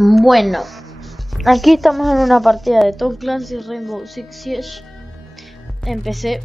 Bueno, aquí estamos en una partida de Tom Clancy Rainbow Six Siege. Empecé.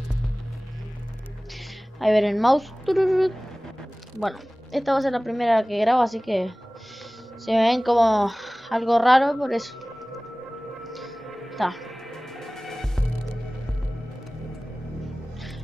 A ver el mouse. Bueno, esta va a ser la primera que grabo, así que se me ven como algo raro por eso. Está.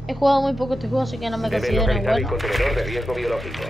He jugado muy poco este juego, así que no me Debe considero bueno. de riesgo biológico.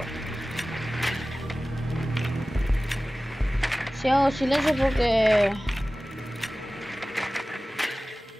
Si hago silencio porque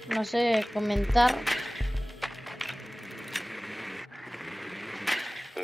no sé comentar.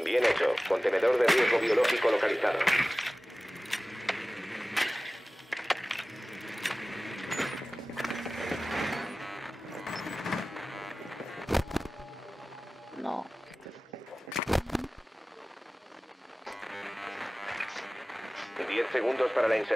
Bien hecho. Contenedor de riesgo biológico localizado.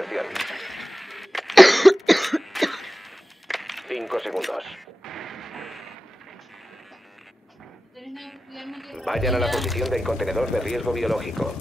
Inserción. Cinco segundos. Vayan a la posición del contenedor de riesgo biológico.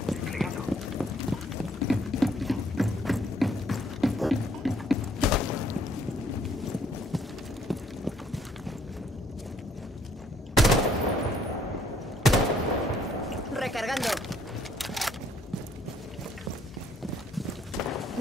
Recargando.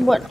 Bueno.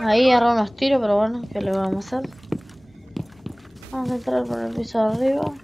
Ahí agarró unos tiros, pero bueno, ¿qué le vamos a hacer? Vamos a entrar por el piso de arriba.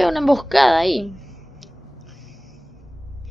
Había una emboscada ahí.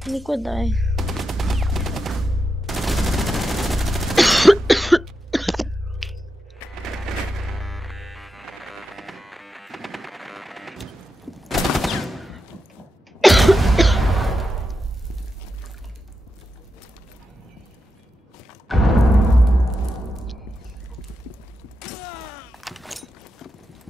Ni cuenta, eh.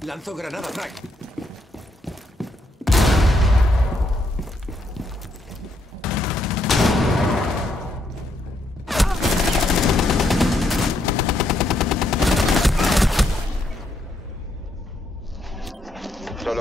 Lanzo granada frag.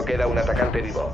Queda un atacante vivo.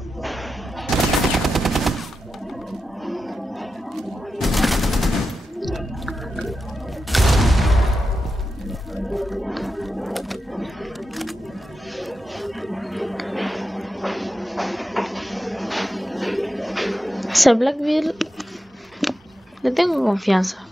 Ese Blackbeard le tengo confianza.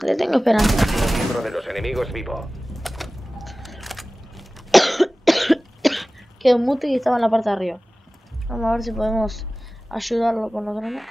Le tengo esperanza. Un miembro de los enemigos vivo. Quedó mute y estaba en la parte de arriba. Vamos a ver si podemos ayudarlo con los drones.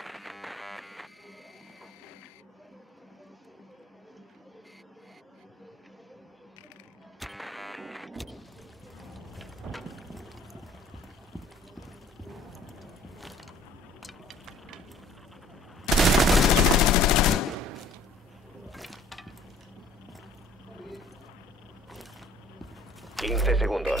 Quince segundos.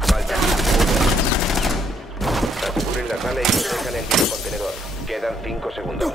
Faltan. Evacuen la sala y protejan el biocontenedor. Quedan 5 segundos.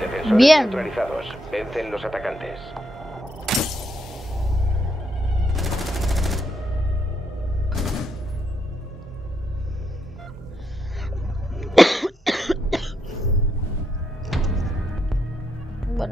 Defensores Bien. neutralizados. Vencen los atacantes.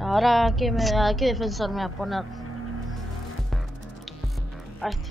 Ahora ¿qué, me, a qué defensor me voy a poner? A este.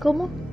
¿Cómo?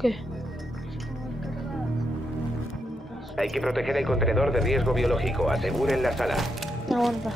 ¿Qué? Hay que proteger el contenedor de riesgo biológico. Aseguren la sala. Aguanta.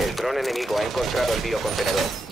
El dron enemigo ha encontrado el biocontenedor.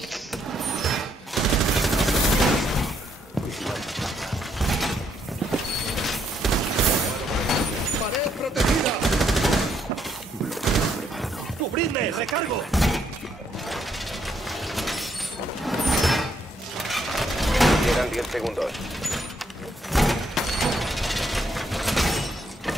Quedan 10 segundos.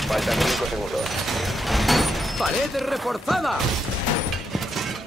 Faltan 5 segundos. ¡Pared reforzada!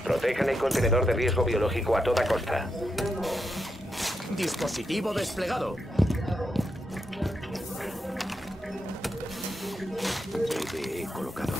Protejan el contenedor de riesgo biológico a toda costa. Dispositivo desplegado. JDE colocado.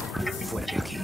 Fuera de aquí.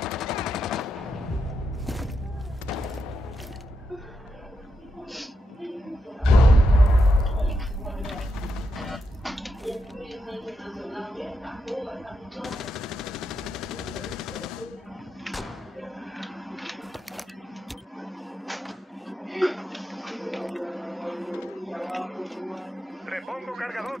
Repongo cargador.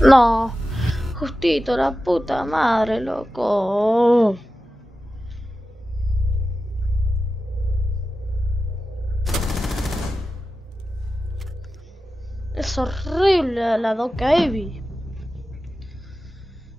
No. Justito, la puta madre, loco. Es horrible la Doca Evi.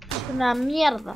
Es una mierda.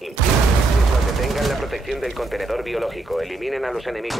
Impiden que mismos detengan la protección del contenedor biológico. Eliminen a los enemigos.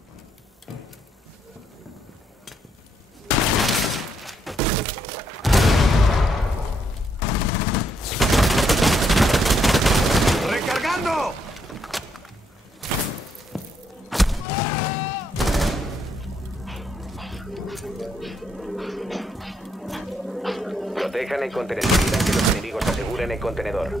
Protejan el contenedor. Impidan que los enemigos aseguren el contenedor.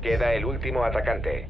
Queda el último atacante.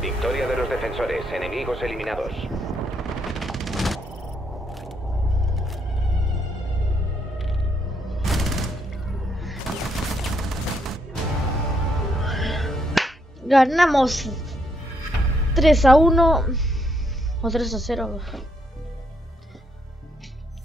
Victoria de los defensores, enemigos eliminados. Ganamos 3 a 1 o 3 a 0.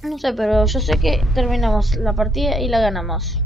No sé, pero yo sé que terminamos la partida y la ganamos.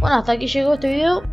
Bueno, hasta aquí llegó este video.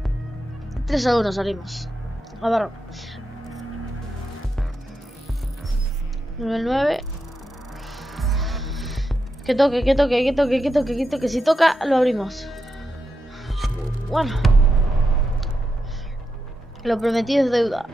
3 a 1 salimos. A ver. Nivel 9. Que toque, que toque, que toque, que toque, que toque. Si toca, lo abrimos. Bueno. Lo prometido es deuda.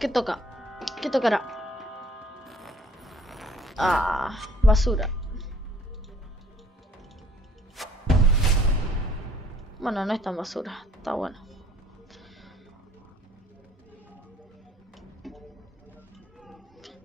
¿Qué toca? ¿Qué tocará? Ah, basura. Bueno, no es tan basura, está bueno.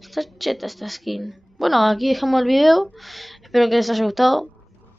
Está cheta esta skin. Bueno, aquí dejamos el video. Espero que les haya gustado.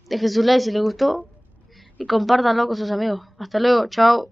Dejen su like si les gustó. Y compártanlo con sus amigos. Hasta luego, chao.